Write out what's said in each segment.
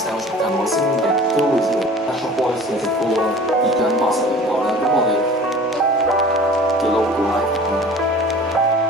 成個重返我生命嘅都会知道。但系寫嘅歌播近八十年代咧，咁我哋嘅老古仔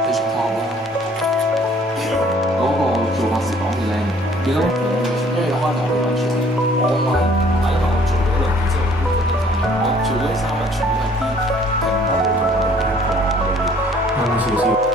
非常多啦。嗰个做法是讲嘅咧，几多？因为一开头嘅问题，我系第一我做咗两年之后，我做咗三日全部系啲平头嘅，慢慢少少。